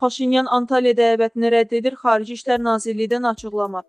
Paşinyan Antalya dəvətini rədd edir, Xarici İşlər Nazirliyindən açıqlama.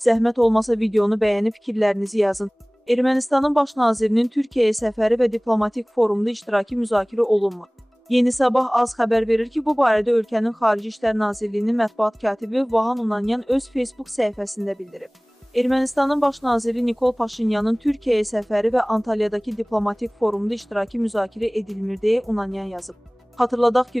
Zəhmət olmasa videonu bəyənib fikirlərinizi yazın. Ermənistanın baş nazirinin Türkiyəyə səfəri və diplomatik forumda iştirakı müzakirə olunmur. Yeni Sabah az xəbər verir ki, bu barədə ölkənin Xarici İşlər Nazirliyinin mətbuat katibi Vahan Unanyan öz Facebook səhifəsində bildirib. Ermənistanın baş naziri Nikol Paşinyanın Türkiyəyə səfəri və Antalyadakı diplomatik forumda iştirakı müzakirə edilmir deyə Unanyan yazıb. Xatırladaq ki,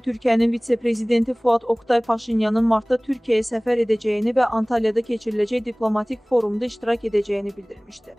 Türkiyənin vitse-prezidenti Fuad Oktay Paşinyanın martda Türkiyəyə səfər edəcəyini və Antalyada keçiriləcək diplomatik forumda iştirak edəcəyini bildirmişdi.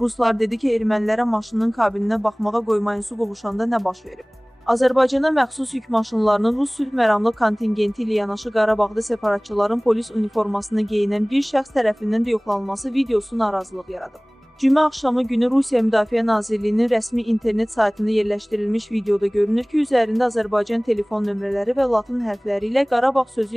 Ruslar dedi ki, ermənilərə maşının kabininə baxmağa qoymayın su qovuşanda nə baş verib. Azərbaycana məxsus yük maşınlarının Rus sülh məramlı kontingenti ilə yanaşı Qarabağda separatçıların polis uniformasını geyinən bir şəxs tərəfindən də yoxlanılması videosu narazılıq yaradıb. Cümə axşamı günü Rusiya Müdafiə Nazirliyinin rəsmi internet saytında yerləşdirilmiş videoda görünür ki, üzərində Azərbaycan telefon nömrələri və latın hərfləri ilə Qarabağ sözü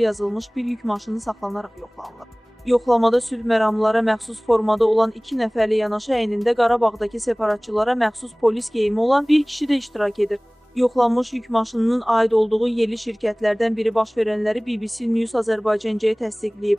yazılmış bir yük maşını saxlanaraq yoxlanılıb. Yoxlamada sülh məramlılara məxsus formada olan 2 nəfərli yanaşı əynində Qarabağdakı separatçılara məxsus polis geyimi olan bir kişi də iştirak edir. Yoxlanmış yük maşınının aid olduğu yerli şirkətlərdən biri baş verənləri BBC News Azərbaycancaya təsdiqləyib.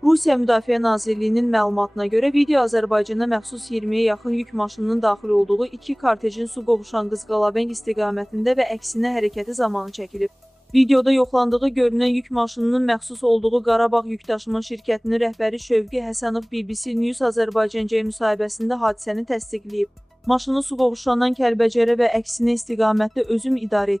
Rusiya Müdafiə Nazirliyinin məlumatına görə video Azərbaycana məxsus 20-yə yaxın yük maşınının daxil olduğu iki kartejin su qovuşan Qızqalabəng istiqamətində və əksinə hərəkəti zamanı çəkilib. Videoda yoxlandığı görünən yük maşınının məxsus olduğu Qarabağ Yükdaşıma şirkətinin rəhbəri Şövqi Həsənov BBC News Azərbaycancaya müsahibəsində hadisəni təsdiqləyib. Maşını su qovuşandan Kəlbəcərə və əksinə istiqamətdə özüm idarə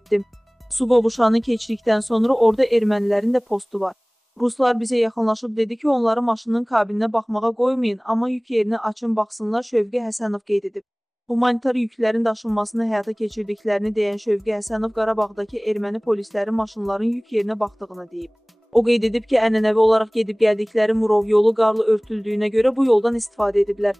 etdim. Su qovuşanı keçdikdən sonra orada ermənilərin də postu var. Ruslar bizə yaxınlaşıb dedi ki, onları maşının kabininə baxmağa qoymayın, amma yük yerini açın baxsınlar, Şövqi Həsənov qeyd edib. Humanitar yüklərin daşınmasını həyata keçirdiklərini deyən Şövqi Həsənov Qarabağdakı erməni polisləri maşınların yük yerinə baxdığını deyib. O qeyd edib ki, ənənəvi olaraq gedib gəldikləri Murov yolu qarlı örtüldüyünə görə bu yoldan istifadə ediblər.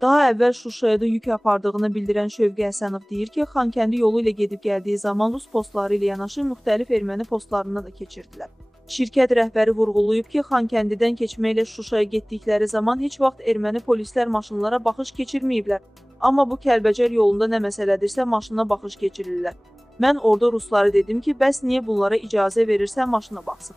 Daha əvvəl Şuşaya da yük apardığını bildirən Şövqi Həsənov deyir ki, Xankəndi yolu ilə gedib gəldiyi zaman rus postları ilə yanaşı müxtəlif erməni postlarına da keçirdilər. Şirkət rəhbəri vurğulayıb ki, Xankəndidən keçməklə Şuşaya getdikləri zaman heç vaxt erməni polislər maşınlara baxış keçirməyiblər. Amma bu Kəlbəcər yolunda nə məsələdirsə maşına baxış keçirirlər. Mən orada ruslara dedim ki, bəs niyə bunlara icazə verirsən maşına baxsın?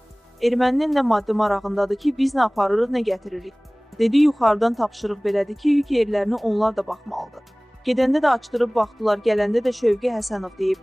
Erməninin nə maddi marağındadır ki, biz nə aparırıq, nə gətiririk. Dedi, yuxarıdan tapşırıq belədir ki, yük yerlərini onlar da baxmalıdır. Gedəndə də açdırıb baxdılar, gələndə də Şövqi Həsənov deyib.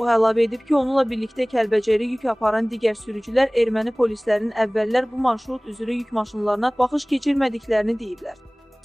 O əlavə edib ki, onunla birlikdə Kəlbəcəri yük aparan digər sürücülər erməni polislərinin əvvəllər bu marşrut üzrə yük maşınlarına baxış keçirmədiklərini deyiblər.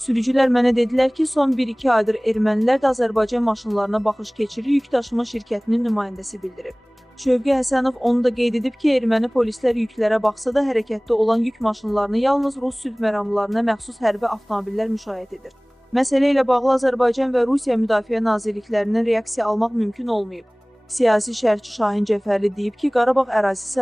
Sürücülər mənə dedilər ki, son 1-2 aydır ermənilər də Azərbaycan maşınlarına baxış keçirir, yük daşıma şirkətinin nümayəndəsi bildirib. Şövqi Həsənov onu da qeyd edib ki, erməni polislər yüklərə baxsa da hərəkətdə olan yük maşınlarını yalnız Rus sülh məramlarına məxsus hərbi avtomobillər müşayiət edir. Məsələ ilə bağlı Azərbaycan və Rusiya Müdafiə Nazirliklərinin reaksiya almaq mümkün olmayıb. Siyasi şərhçi Şahin Cəfərli deyib ki, Qarabağ ərazisi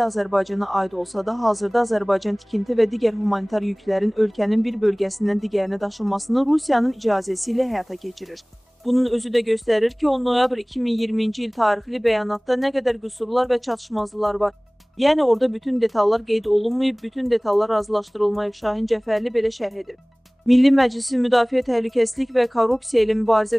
Azərbaycana aid olsa da, hazırda Azərbaycan tikinti və digər humanitar yüklərin ölkənin bir bölgəsindən digərinə daşınmasını Rusiyanın icazəsi ilə həyata keçirir. Bunun özü də göstərir ki, 10 noyabr 2020-ci il tarixli bəyanatda nə qədər qüsurlar və çatışmazlıqlar var. Yəni orada bütün detallar qeyd olunmayıb, bütün detallar razılaşdırılmayıb. Şahin Cəfərli belə şərh edir. Milli Məclisin Müdafiə Təhlükəsizlik və Korrupsiya ilə Mübarizə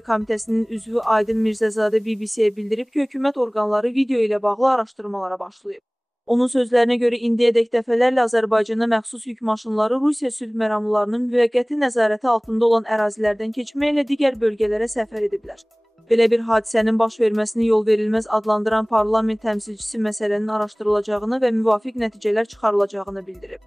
Komitəsinin üzvü Aydın Mirzəzadə BBC-yə bildirib ki, hökumət orqanları video ilə bağlı araşdırmalara başlayıb. Onun sözlərinə görə indiyədək dəfələrlə Azərbaycana məxsus yük maşınları Rusiya sülh məramlılarının müvəqqəti nəzarəti altında olan ərazilərdən keçməklə digər bölgələrə səfər ediblər. Belə bir hadisənin baş verməsini yol verilməz adlandıran parlament təmsilçisi məsələnin araşdırılacağını və müvafiq nəticələr çıxarılacağını bildirib.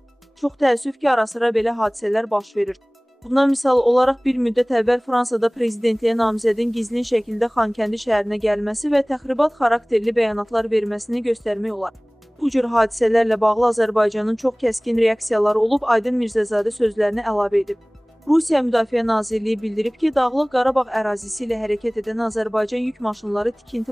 Çox təəssüf ki, arasıra belə hadisələr baş verir. Buna misal olaraq bir müddət əvvəl Fransada prezidentliyə namizədin gizlin şəkildə Xankəndi şəhərinə gəlməsi və təxribat xarakterli bəyanatlar verməsini göstərmək olar. Bu cür hadisələrlə bağlı Azərbaycanın çox kəskin reaksiyaları olub, Aydın Mirzəzadə sözlərini əlavə edib. Rusiya Müdafiə Nazirliyi bildirib ki, Dağlıq Qarabağ ərazisi ilə hərəkət edən Azərbaycan yük maşınları tikinti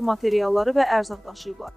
materialları və ərzaq daşıyıblar.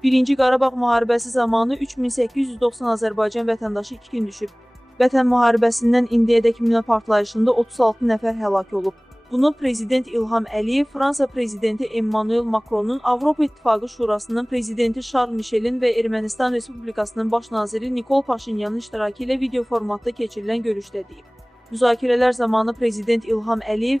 Birinci Qarabağ müharibəsi zamanı 3890 Azərbaycan vətəndaşı itkin düşüb. Vətən müharibəsindən indiyədək mina partlayışında 36 nəfər həlak olub. Bunu Prezident İlham Əliyev, Fransa Prezidenti Emmanuel Macronun, Avropa İttifaqı Şurasının Prezidenti Charles Michelin və Ermənistan Respublikasının Baş naziri Nikol Paşinyanın iştirakı ilə video formatda keçirilən görüşdə deyib. Müzakirələr zamanı Prezident İlham Əliyev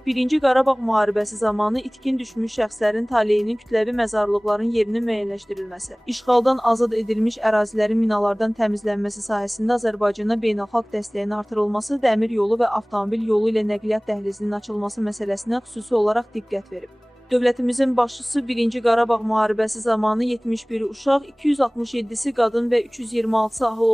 1-ci Qarabağ müharibəsi zamanı itkin düşmüş şəxslərin taleyinin kütləvi məzarlıqların yerinin müəyyənləşdirilməsi, işğaldan azad edilmiş ərazilərin minalardan təmizlənməsi sahəsində Azərbaycana beynəlxalq dəstəyin artırılması, dəmir yolu və avtomobil yolu ilə nəqliyyat dəhlizinin açılması məsələsinə xüsusi olaraq diqqət verib. Dövlətimizin başçısı 1-ci Qarabağ müharibəsi zamanı 71 uşaq, 267-si qadın və 326-sı ahıl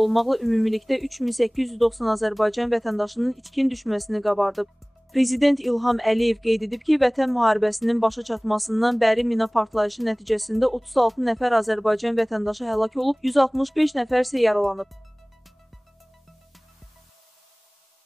olmaqla ümumilikdə 3890 Azərbaycan vətəndaşının itkin düşməsini qabardıb. Prezident İlham Əliyev qeyd edib ki, Vətən müharibəsinin başa çatmasından bəri mina partlayışı nəticəsində 36 nəfər Azərbaycan vətəndaşı həlak olub, 165 nəfər isə yaralanıb.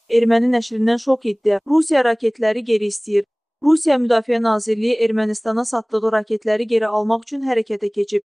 Erməni nəşrindən şok iddia. Rusiya raketləri geri istəyir. Rusiya Müdafiə Nazirliyi Ermənistana satdığı raketləri geri almaq üçün hərəkətə keçib.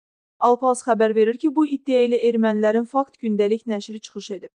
Alpaz xəbər verir ki, bu iddia ilə ermənilərin Fakt gündəlik nəşri çıxış edib.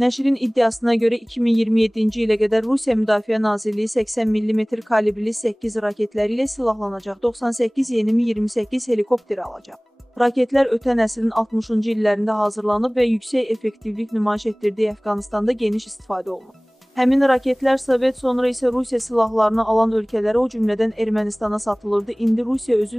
Nəşrin iddiasına görə 2027-ci ilə qədər Rusiya Müdafiə Nazirliyi 80 mm kalibrli 8 raketləri ilə silahlanacaq, 98 yeni Mi-28 helikopteri alacaq. Raketlər ötən əsrin 60-cı illərində hazırlanıb və yüksək effektivlik nümayiş etdirdiyi Əfqanistanda geniş istifadə olunub. Həmin raketlər Sovet, sonra isə Rusiya silahlarını alan ölkələrə, o cümlədən Ermənistana satılırdı. İndi Rusiya özü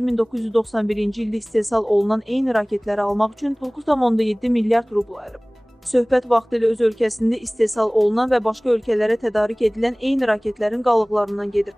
1991-ci ildə istehsal olunan eyni raketləri almaq üçün 9,7 milyard rubl ayırıb. Söhbət vaxtilə öz ölkəsində istehsal olunan və başqa ölkələrə tədarik edilən eyni raketlərin qalıqlarından gedir.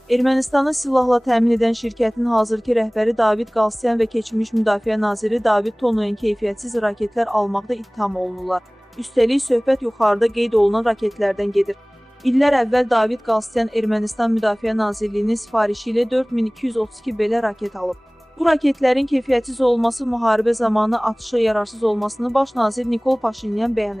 Ermənistanı silahla təmin edən şirkətin hazırki rəhbəri David Qalsyan və keçmiş müdafiə naziri David Tonoyan keyfiyyətsiz raketlər almaqda ittiham olunurlar. Üstəlik, söhbət yuxarıda qeyd olunan raketlərdən gedir. İllər əvvəl David Qalsyan Ermənistan Müdafiə Nazirliyinin sifarişi ilə 4232 belə raket alıb. Bu raketlərin keyfiyyətsiz olması müharibə zamanı atışa yararsız olmasını baş nazir Nikol Paşinyan bəyan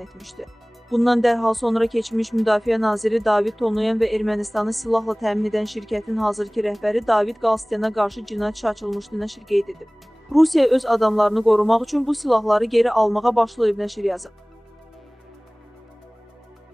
etmişdi. Bundan dərhal sonra keçmiş Müdafiə naziri David Tonoyan və Ermənistanı silahla təmin edən şirkətin hazırki rəhbəri David Qalstyana qarşı cinayət açılmışdı nəşr qeyd edib. Rusiya öz adamlarını qorumaq üçün bu silahları geri almağa başlayıb nəşr yazıb.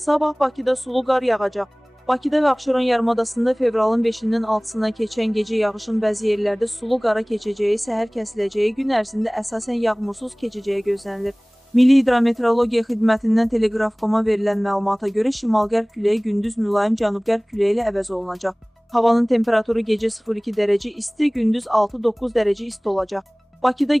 Sabah Bakıda sulu qar yağacaq. Bakıda və Abşeron yarımadasında fevralın 5-dən 6-sına keçən gecə yağışın bəzi yerlərdə sulu qara keçəcəyi, səhər kəsiləcəyi, gün ərzində əsasən yağmursuz keçəcəyi gözlənilir. Milli Hidrometeorologiya Xidmətindən Teleqraf.com-a verilən məlumata görə şimal-qərb küləyi gündüz mülayim cənub-qərb küləyi ilə əvəz olunacaq. Havanın temperaturu gecə 0-2 dərəcə isti, gündüz 6-9 dərəcə isti olacaq. Bakıda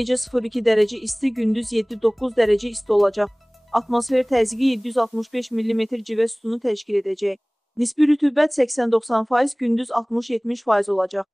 gecə 0-2 dərəcə isti, gündüz 7-9 dərəcə isti olacaq. Atmosfer təzyiqi 765 mm civə sütunu təşkil edəcək. Nisbi rütubət 80-90%, gündüz 60-70% olacaq.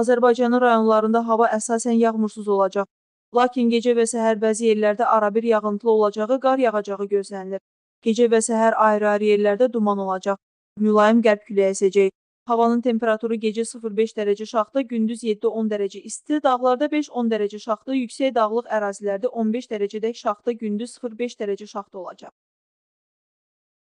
Azərbaycanın rayonlarında hava əsasən yağmursuz olacaq. Lakin gecə və səhər bəzi yerlərdə arabir yağıntılı olacağı, qar yağacağı gözlənilir. Gecə və səhər ayrı-ayrı yerlərdə duman olacaq. Mülayim qərb küləyi əsəcək. Havanın temperaturu gecə 0-5 dərəcə şaxta, gündüz 7-10 dərəcə isti, dağlarda 5-10 dərəcə şaxta, yüksək dağlıq ərazilərdə 15 dərəcədək şaxta, gündüz 0-5 dərəcə şaxta olacaq.